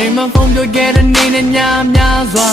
ချိန်မှဖုန်းပြောခဲ့တဲ့နေနဲ့ညများစွာ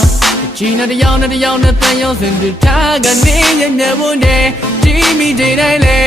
ချီနဲ့တယောက်နဲ့တယောက်နဲ့တန်ရုံစင်တူထားကနေရမြဲဖို့နဲ့ဒီမိတဲ့တိုင်းလေ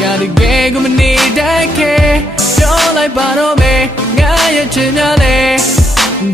ငါတကယ်ကိုမနေတတ်ခဲ့ပြောလိုက်ပါတော့မယ်ငါရဲ့ချင်များလေ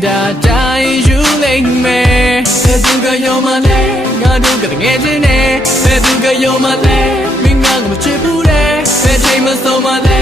ဒါတိုင်းယူလိုက်မယ်ဘယ်သူကရောမလဲငါတို့ကတကယ်ချင်းနဲ့ဘယ်သူကရောမလဲမင်းငါကမချစ်ဘူးလေဘယ်ချိန်မှဆုံးမလဲ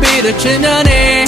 ပေးတဲ့ချင်များနဲ့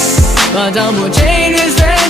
ဘာကြော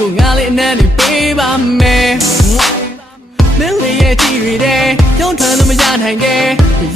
ကိုငါလေးအနံ့လေးပေးပါမယ်မင်းလေးရဲ့ကြည့်ရတဲ့ရောင်းထမ်းလို့မရနိုင်ခဲ့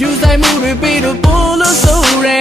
ယူဆိုင်မှုတွေပြီးတော့ပို့လို့ဆိုရဲ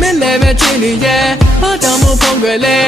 မင်းလည်းပဲချင်နေရဲ့ဘာတောင်မဖုန်းွယ်လဲ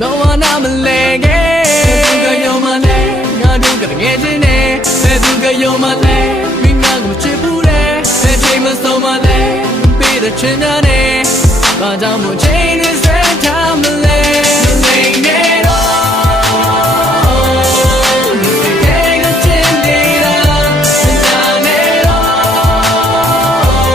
လောဝနာမလဲခဲ့သူကရောမလဲငါတို့ကတကယ်ချင်းနေဘယ်သူကရောမလဲမင်းငါကိုချစ်ဘူးလေဘယ်ချိန်မှဆုံးမလဲပေးတဲ့ချင်တဲ့ဘာကြောင့်မို့ချိန်တွေစဲထားမလဲ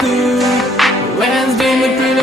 tout Wednesday ni plus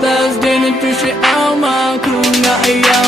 Thursday ni plus siya ang